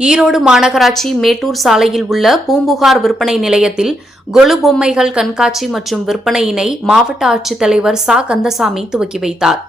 ஈரோடு மாநகராட்சி மேட்டூர் சாலையில் உள்ள பூம்புகார் விற்பனை நிலையத்தில் கொலு பொம்மைகள் கண்காட்சி மற்றும் விற்பனையினை மாவட்ட ஆட்சித்தலைவர் சா. கந்தசாமி துவக்கி வைத்தார்.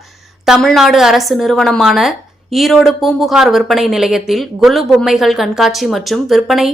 தமிழ்நாடு அரசு நிறுவனமான ஈரோடு பூம்புகார் விற்பனை நிலையத்தில் கொலு பொம்மைகள் கண்காட்சி மற்றும் விற்பனை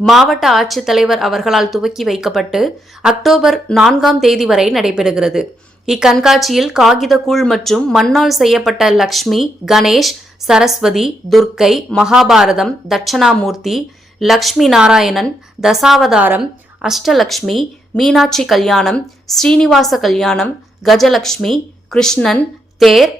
மாவட்ட ஆட்சித்தலைவர் அவர்களால் துவக்கி வைக்கப்பட்டு அக்டோபர் நான்காம் தேதி வரை நடைபெறுகிறது. இக்கண்காட்சியில் காகிதக்கூழ் மற்றும் மண்ணால் செய்யப்பட்ட லக்ஷ்மி கணேஷ் சரஸ்வதி துர்க்கை மகாபாரதம் தட்சணாமூர்த்தி லக்ஷ்மி நாராயணன் தசாவதாரம் அஷ்டலக்ஷ்மி மீனாட்சி கல்யாணம் ஸ்ரீனிவாச கல்யாணம் கஜலக்ஷ்மி கிருஷ்ணன் தேர்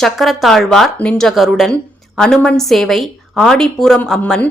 சக்கரத்தாழ்வார் நின்ற கருடன் அனுமன் சேவை ஆடிப்பூரம் அம்மன்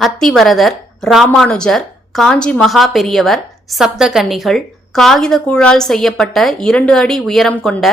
அத்திவரதர் ராமானுஜர் காஞ்சி மகா பெரியவர் சப்தகன்னிகள் காகித கூழால் செய்யப்பட்ட இரண்டு அடி உயரம் கொண்ட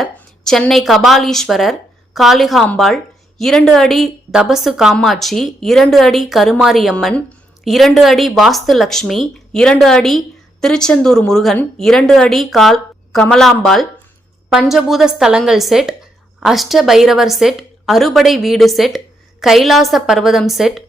சென்னை கபாலீஸ்வரர் காளிகாம்பாள் இரண்டு அடி தபசு காமாட்சி இரண்டு அடி கருமாரியம்மன் இரண்டு அடி வாஸ்து லக்ஷ்மி இரண்டு அடி திருச்செந்தூர் முருகன் இரண்டு அடி கால் கமலாம்பாள் பஞ்சபூத ஸ்தலங்கள் செட் அஷ்டபைரவர் செட் அறுபடை வீடு செட் கைலாச பர்வதம் செட்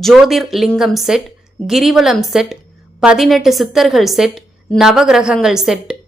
ஜோதிர் லிங்கம் செட் கிரிவலம் செட் பதினெட்டு சித்தர்கள் செட் நவகிரகங்கள் செட்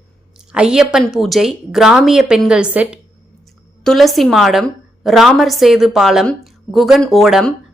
ஐயப்பன் பூஜை கிராமிய பெண்கள் செட் துளசி மாடம் ராமர் சேது பாலம் குகன் ஓடம்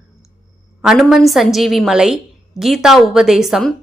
அனுமன் சஞ்சீவி மலை கீதா உபதேசம்.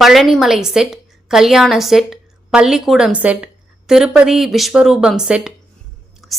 பழனிமலை செட் கல்யாண செட் பள்ளிக்கூடம் செட் திருப்பதி விஸ்வரூபம் செட்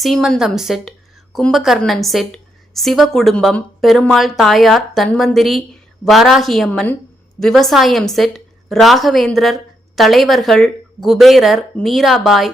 சீமந்தம் செட் கும்பகர்ணன் செட் சிவகுடும்பம் பெருமாள் தாயார் தன்வந்திரி வாராகியம்மன் விவசாயம் செட் ராகவேந்திரர் தலைவர்கள் குபேரர் மீராபாய்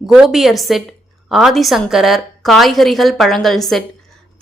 கோபியர் செட் ஆதிசங்கரர் காய்கறிகள் பழங்கள் செட்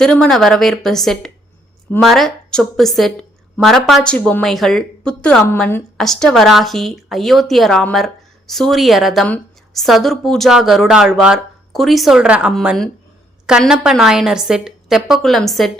திருமண வரவேற்பு செட் மர சொப்பு செட் மரப்பாச்சி பொம்மைகள் புத்து அம்மன் அஷ்டவராகி அயோத்திய ராமர் சூரிய ரதம் சதுர்பூஜா கருடாழ்வார் குறி சொல்ற அம்மன் கண்ணப்ப நாயனர் செட் தெப்பக்குளம் செட்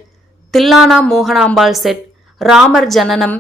தில்லானா மோகனாம்பாள் செட் ராமர் ஜனனம்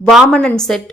வாமனன் செட்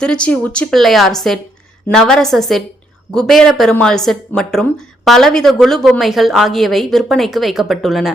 திருச்சி உச்சிப்பிள்ளையார் செட் நவரச செட் குபேர பெருமாள் செட் மற்றும் பலவித கொலு பொம்மைகள் ஆகியவை விற்பனைக்கு வைக்கப்பட்டுள்ளன.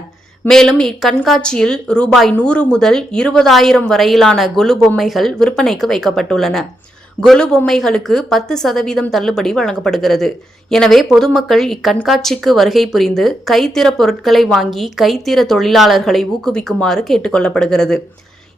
மேலும் இக்கண்காட்சியில் ரூபாய் நூறு முதல் இருபதாயிரம் வரையிலான கொலு பொம்மைகள் விற்பனைக்கு வைக்கப்பட்டுள்ளன. கொலு பொம்மைகளுக்கு பத்து சதவீதம் தள்ளுபடி வழங்கப்படுகிறது. எனவே பொதுமக்கள் இக்கண்காட்சிக்கு வருகை புரிந்து கைத்திற பொருட்களை வாங்கி கைத்திற தொழிலாளர்களை ஊக்குவிக்குமாறு கேட்டுக்கொள்ளப்படுகிறது.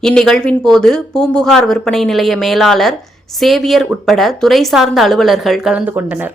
இந்நிகழ்வின் போது பூம்புகார் விற்பனை நிலைய மேலாளர் சேவியர் உட்பட துறை சார்ந்த அலுவலர்கள் கலந்து கொண்டனர்.